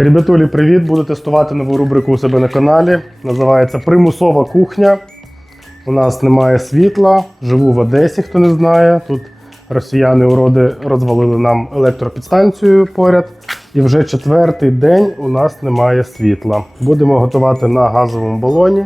Ребятулі, привіт! Буду тестувати нову рубрику у себе на каналі. Називається Примусова кухня. У нас немає світла, живу в Одесі, хто не знає. Тут росіяни уроди розвалили нам електропідстанцію поряд. І вже четвертий день у нас немає світла. Будемо готувати на газовому балоні.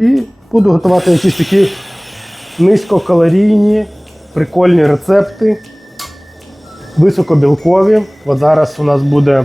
І буду готувати якісь такі низькокалорійні, прикольні рецепти, високобілкові. От зараз у нас буде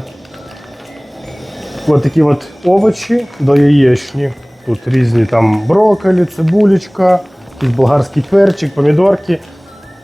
Ось такі от овочі до яєчні. Тут різні там брокколі, цибулечка, якийсь болгарський перчик, помідорки.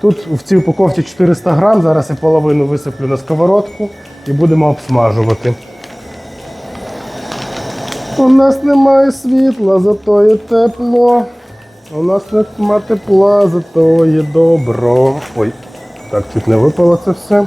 Тут в цій упаковці 400 грам. Зараз я половину висиплю на сковородку і будемо обсмажувати. У нас немає світла, зато є тепло. У нас нема тепла, зато є добро. Ой, так, чуть не випало це все.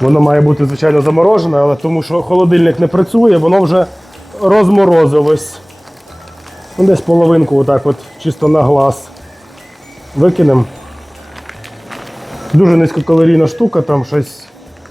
Воно має бути, звичайно, заморожене, але тому що холодильник не працює, воно вже розморозилось. Ну, Десь половинку отак от чисто на глаз. Викинемо. Дуже низькокалорійна штука, там щось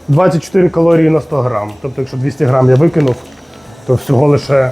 24 калорії на 100 грам. Тобто, якщо 200 грам я викинув, то всього лише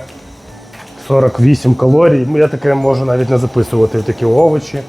48 калорій. Ну, Я таке можу навіть не записувати такі овочі.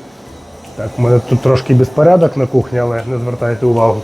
Так, у мене тут трошки безпорядок на кухні, але не звертайте увагу.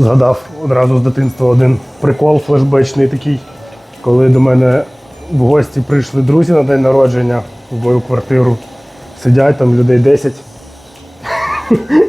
Згадав одразу з дитинства один прикол флешбечний такий, коли до мене в гості прийшли друзі на день народження в мою квартиру. Сидять там людей 10.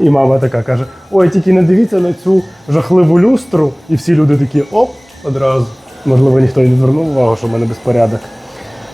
І мама така каже: Ой, тільки не дивіться на цю жахливу люстру. І всі люди такі оп, одразу. Можливо, ніхто не звернув увагу, що в мене безпорядок.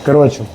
Коротше,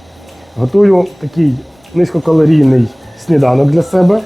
готую такий низькокалорійний сніданок для себе.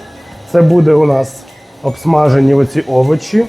Це буде у нас обсмажені оці овочі.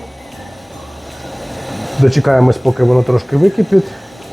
Дочекаємось, поки воно трошки википить,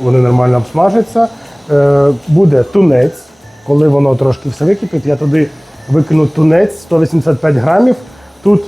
вони нормально обсмажаться. Е, буде тунець. Коли воно трошки все википить, я туди викину тунець 185 грамів. Тут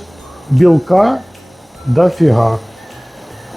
білка дофіга.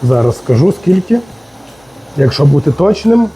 Зараз скажу скільки. Якщо бути точним,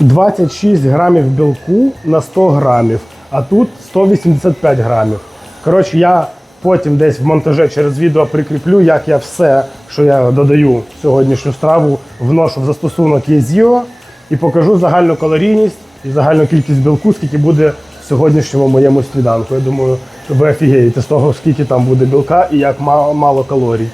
26 грамів білку на 100 грамів, а тут 185 грамів. Коротше, я потім десь в монтажі через відео прикріплю, як я все, що я додаю в сьогоднішню страву, вношу в застосунок Єзіо і покажу загальну калорійність і загальну кількість білку, скільки буде в сьогоднішньому моєму сніданку. Я думаю, ви офігієте з того, скільки там буде білка і як мало калорій.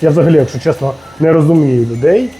Я взагалі, якщо чесно, не розумію людей,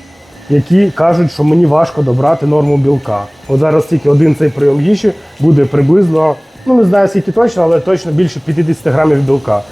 які кажуть, що мені важко добрати норму білка. От зараз тільки один цей прийом їжі буде приблизно, ну не знаю скільки точно, але точно більше 50 грамів білка.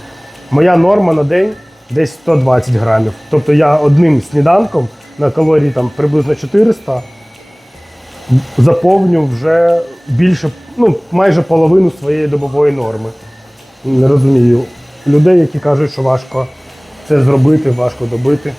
Моя норма на день десь 120 грамів. Тобто я одним сніданком на калорії там приблизно 400 заповню вже більше, ну майже половину своєї добової норми. Не розумію людей, які кажуть, що важко це зробити, важко добити.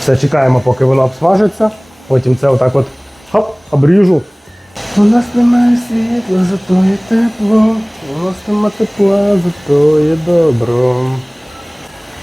Все, чекаємо, поки воно обсмажиться. Потім це отак от хоп, обріжу. У нас немає світла, зато є тепло. У нас немає тепла, зато є добро.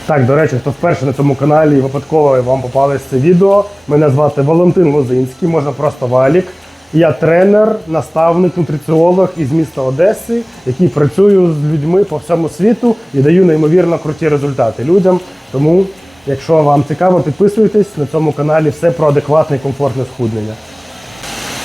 Так, до речі, хто вперше на цьому каналі і випадково вам попалось це відео. Мене звати Валентин Лозинський, можна просто Валік. Я тренер, наставник, нутриціолог із міста Одеси, який працюю з людьми по всьому світу і даю неймовірно круті результати людям. Тому, якщо вам цікаво, підписуйтесь на цьому каналі все про адекватне і комфортне схуднення.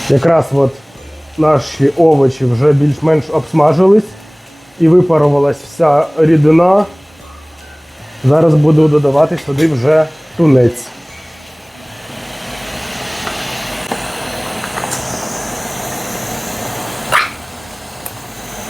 Якраз от наші овочі вже більш-менш обсмажились і випарувалась вся рідина. Зараз буду додавати сюди вже тунець.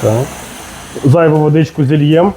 Так. Зайву водичку зільєм.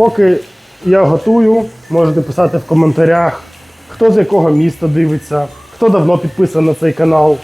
Поки я готую, можете писати в коментарях, хто з якого міста дивиться, хто давно підписаний на цей канал,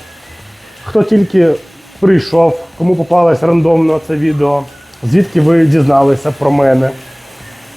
хто тільки прийшов, кому попалось рандомно це відео, звідки ви дізналися про мене.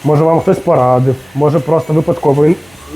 Може вам хтось порадив, може просто випадково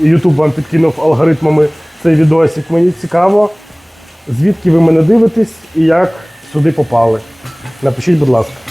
YouTube вам підкинув алгоритмами цей відосик. Мені цікаво, звідки ви мене дивитесь і як сюди попали? Напишіть, будь ласка.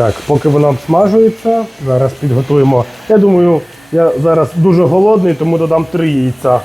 Так, поки вона обсмажується, зараз підготуємо. Я думаю, я зараз дуже голодний, тому додам три яйця.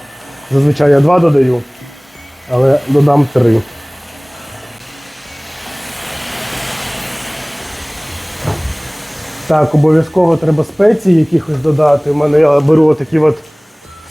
Зазвичай я два додаю, але додам три. Так, обов'язково треба спеції якихось додати. У мене я беру такі от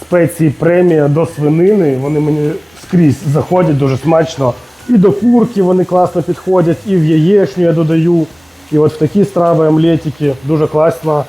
спеції премія до свинини. Вони мені скрізь заходять дуже смачно. І до курки вони класно підходять, і в яєчню я додаю. І от в такі страви, омлетики, дуже класна,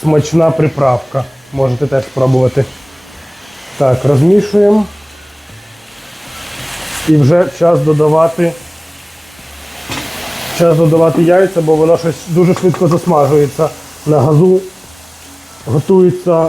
смачна приправка. Можете теж спробувати. Так, розмішуємо. І вже час додавати. Час додавати яйця, бо воно щось дуже швидко засмажується. На газу готується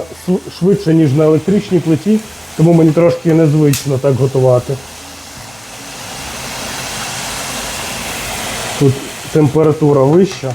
швидше, ніж на електричній плиті, тому мені трошки незвично так готувати. Тут температура вища.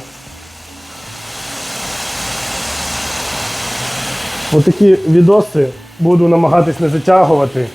Отакі відоси буду намагатись не затягувати.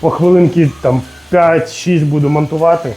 По хвилинки там 5-6 буду монтувати,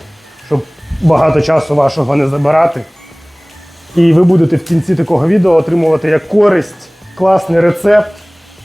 щоб багато часу вашого не забирати. І ви будете в кінці такого відео отримувати як користь, класний рецепт,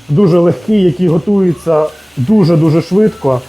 дуже легкий, який готується дуже-дуже швидко.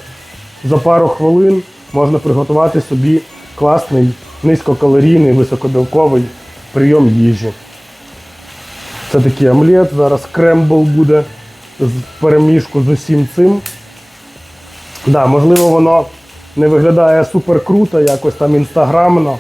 За пару хвилин можна приготувати собі класний, низькокалорійний, високобілковий прийом їжі. Це такий омлет, зараз крембл буде з переміжку з усім цим. Да, можливо, воно не виглядає супер круто, якось там інстаграмно.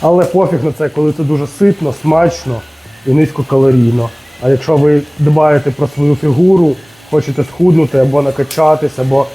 Але пофіг на це, коли це дуже ситно, смачно і низькокалорійно. А якщо ви дбаєте про свою фігуру, хочете схуднути або накачатись, або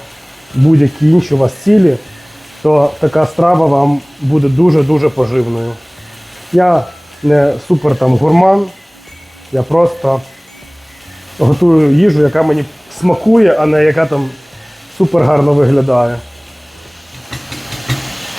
будь-які інші у вас цілі, то така страва вам буде дуже-дуже поживною. Я не супер там гурман, я просто готую їжу, яка мені смакує, а не яка там супер гарно виглядає.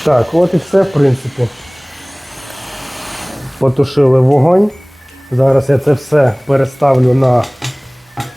Так, от і все, в принципі. Потушили вогонь. Зараз я це все переставлю на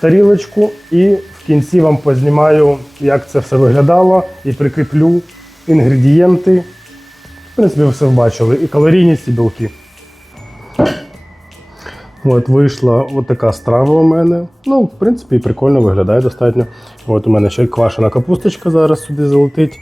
тарілочку і в кінці вам познімаю, як це все виглядало, і прикріплю інгредієнти. В принципі, ви все бачили. І калорійність, і білки. От вийшла така страва у мене. Ну, в принципі, прикольно виглядає достатньо. От у мене ще квашена капусточка зараз сюди залетить.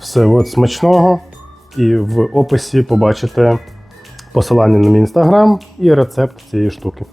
Все от смачного. І в описі побачите посилання на мій інстаграм і рецепт цієї штуки.